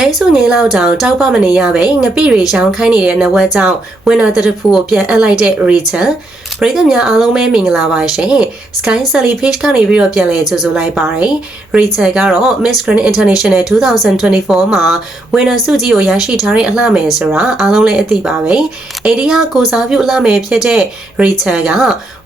ဒိုင်းစုငိမ့်လောက်တောင်တောက်ပမနေရပဲငပိတွေရောင်းခိုင်းနေတဲ့နဝက်ကြောင့်ဝင်နာတရဖူကိုပြန်အပ်လိုက်တဲ့ Rachel ပရိသတ်များအားလုံးပဲမင်္ဂလာပါရှင် Sky Sally Page ကနေပြီးတော့ပြန်လည်ကြိုဆိုလိုက်ပါတယ် Rachel ကတော့ Miss Grand International 2024မှာဝင်နာစုကြီးကိုရရှိထားတဲ့အလှမယ်ဆိုတာအားလုံးလည်းအသိပါပဲအိန္ဒိယကိုစားပြုအလှမယ်ဖြစ်တဲ့ Rachel က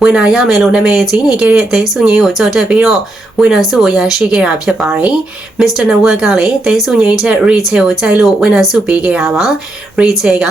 ဝင်နာရမယ်လို့နာမည်ကြီးနေခဲ့တဲ့သဲစုငင်းကိုကြော်တက်ပြီးတော့ဝင်နာစုကိုရရှိခဲ့တာဖြစ်ပါတယ် Mr. Nawal ကလည်းသဲစုငင်းထက် Rachel ကိုကြိုက်လို့ဝင်နာစုပေးခဲ့တာပါ Rachel က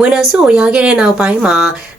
ဝင်နာစုကိုရခဲ့တဲ့နောက်ပိုင်းမှာ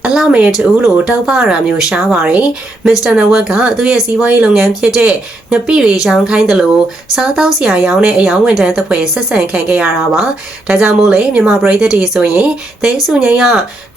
အလှမယ်တူလို့တောက်ပတာမျိုးရှားပါတယ် Mr. Nawal ကသူ့ရဲ့စီးပွားရေးလုပ်ငန်းဖြစ်တဲ့ငပိတွေရောင်းခိုင်းတယ်လို့စားတောက်စရာရောင်းတဲ့အယောင်ဝန်တန်းတစ်ဖွဲ့ဆက်ဆံခံခဲ့ရတာပါဒါကြောင့်မို့လေမြန်မာပြည်သက်တွေဆိုရင်သဲစုငင်းက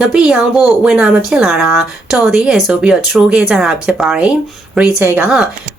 ငပိရောင်းဖို့ဝင်တာမဖြစ်လာတာတော်သေးတယ်ဆိုပြီးတော့ troll ခဲ့ကြတာဖြစ်ပါတယ် Rachel က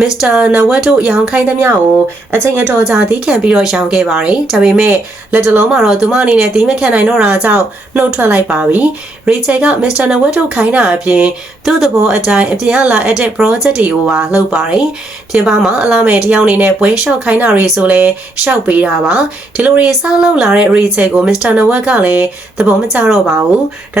Mr. Nawal တို့ရောင်းခိုင်းသမျှကိုအချိန်အတော်ကြာသီးခံပြီးတော့ရောင်းခဲ့ပါတယ်ဒါပေမဲ့လက်တလုံးမှာတော့သူမအနေနဲ့သီးမခံနိုင်တော့တာကြောင့်နှုတ်ထွက်လိုက်ပါပြီ Rachel က Mr. Nawal တို့ခိုင်းတာအပြင်သူ့သဘောအတိုင်းအပြင်ကလာအပ်တဲ့ project တွေကိုပါလုပ်ပါတယ်ပြင်ပမှာအလားမဲ့တယောက်အနေနဲ့ပွဲလျှော့ခိုင်းတာတွေဆိုလဲရှောက်ပေးတာပါဒီလိုတွေစားလောက်လာတဲ့ Rachel ကို Mr. Nawal ကလည်းသဘောမကျတော့ပါဘူးဒါ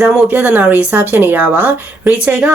ကြောင့်မို့ပြဿနာတွေစဖြစ်နေတာပါ Rachel က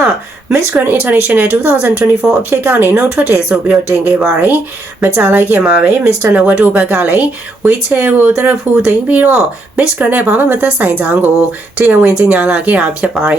Miss Grand International 2024အဖြစ်ကနေနှုတ်ထွက်တယ်ဆိုပြီးတော့တင်ခဲ့ပါတယ်မကြလိုက်ခင်မှာပဲ Mr. Nawal တို့ဘက်ကလည်း wheelchair ကိုတရဖူသိမ်းပြီးတော့ Miss Grand နဲ့ဘာမှမသက်ဆိုင်ကြောင်းကိုတရားဝင်ကြေညာလာခဲ့တာဖြစ်ပါတယ်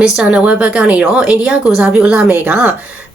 မစ္စတာနဝက်ဘက်ကနေတော့အိန္ဒိယကိုစားပြုအလှမယ်က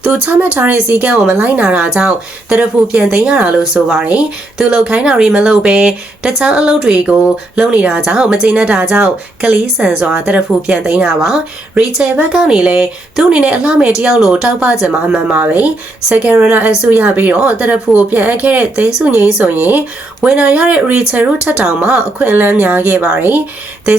သူချမှတ်ထားတဲ့စည်းကမ်းကိုမလိုက်နာတာကြောင့်တရဖူပြန်သိမ်းရတာလို့ဆိုပါတယ်။သူလောက်ခိုင်းတာတွေမလုပ်ပဲတခြားအလုပ်တွေကိုလုပ်နေတာကြောင့်မကျေနပ်တာကြောင့်ကလေးဆန်စွာတရဖူပြန်သိမ်းတာပါ။ရီချယ်ဘက်ကနေလည်းသူ့အနေနဲ့အလှမယ်တယောက်လိုတောက်ပကြမှာမှန်ပါပဲ။ second runner အဆူရပြီးတော့တရဖူကိုပြန်အပ်ခဲ့တဲ့သဲစုငိမ့်ဆိုရင်ဝင်လာရတဲ့ရီချယ်တို့ထက်တောင်မှအခွင့်အလမ်းများခဲ့ပါတယ်။သဲ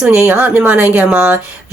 စုငိမ့်ကမြန်မာနိုင်ငံမှာ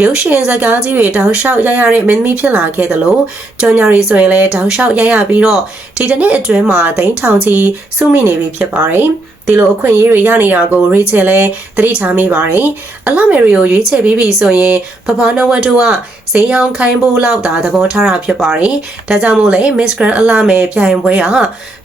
ရုပ်ရှင်ဇာတ်ကားကြီးတွေတောက်လျှောက်ရရတဲ့မင်းသမီးဖြစ်လာခဲ့တယ်လို့ကြော်ညာရီဆိုရင်လည်းတောက်လျှောက်ရရပြီးတော့ဒီတစ်နှစ်အတွင်းမှာသိန်းထောင်ချီစုမိနေပြီဖြစ်ပါတယ်။ဒီလိုအခွင့်အရေးတွေရနေတာကိုရေချယ်လည်းသတိထားမိပါတယ်။အလမယ်ရီကိုရွေးချယ်ပြီးပြီဆိုရင်ဖဖနဝတ်တို့ကဈေးရောင်းခိုင်းဖို့လောက်သာသဘောထားတာဖြစ်ပါတယ်။ဒါကြောင့်မို့လဲ Miss Grand အလမယ်ပြိုင်ပွဲက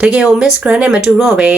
တကယ်ကို Miss Grand နဲ့မတူတော့ပဲ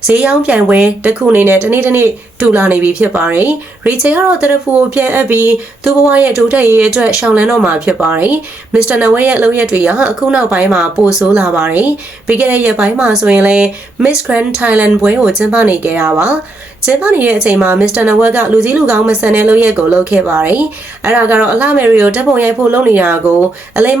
ဈေးရောင်းပြိုင်ပွဲတစ်ခုအနေနဲ့တနေ့တနေ့တူလာနေပြီဖြစ်ပါတယ်။ရီချယ်ကတော့တရဖူကိုပြန်အပ်ပြီးသူ့ဘဝရဲ့ဒုတက်ရေးအတွက်ရှောင်လန်းတော့မှာဖြစ်ပါတယ်။မစ္စတာနဝဲရဲ့အလုပ်ရက်တွေကအခုနောက်ပိုင်းမှာပိုဆိုးလာပါတယ်။ပြီးခဲ့တဲ့ရက်ပိုင်းမှာဆိုရင်လည်း Miss Grand Thailand ပွဲကိုကျင်းပနေကြတာပါ။ ကျင်းပနေတဲ့အချိန်မှာ Mr. Nawal ကလူကြီးလူကောင်းမဆန်တဲ့လုပ်ရက်ကိုလုပ်ခဲ့ပါတယ်။အဲ့ဒါကတော့အလှမယ်ရီကိုဓာတ်ပုံရိုက်ဖို့လုပ်နေတာကိုအလိမ္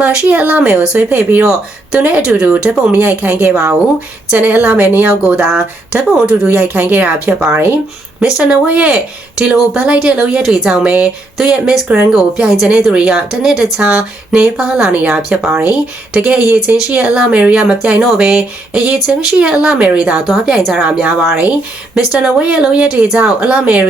မာရှိရဲ့အလှမယ်ကိုဆွဲဖက်ပြီးတော့သူနဲ့အတူတူဓာတ်ပုံမရိုက်ခိုင်းခဲ့ပါဘူး။ကျန်တဲ့အလှမယ်နှစ်ယောက်ကိုသာဓာတ်ပုံအတူတူရိုက်ခိုင်းခဲ့တာဖြစ်ပါတယ်။ Mr. Nawal ရဲ့ဒီလိုဗတ်လိုက်တဲ့လုပ်ရက်တွေကြောင့်ပဲသူရဲ့ Miss Grand ကိုပြိုင်ကျင်တဲ့သူတွေကတစ်နှစ်တခြားနေပါလာနေတာဖြစ်ပါတယ်။တကယ်အရေးချင်းရှိရဲ့အလှမယ်ရီကမပြိုင်တော့ပဲအရေးချင်းမရှိရဲ့အလှမယ်ရီသာသွားပြိုင်ကြတာများပါတယ်။ Mr. Nawal ရဲ့လုပ်ရက်တွေကြောင့်အလှမယ်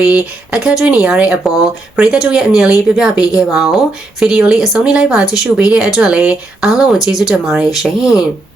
ရီအခက်တွေ့နေရတဲ့အပေါ်ပရိသတ်တို့ရဲ့အမြင်လေးပြပြပေးခဲ့ပါအောင်။ဗီဒီယိုလေးအဆုံးထိလိုက်ပါကြည့်ရှုပေးတဲ့အတွက်လည်းအားလုံးကိုကျေးဇူးတင်ပါတယ်ရှင်။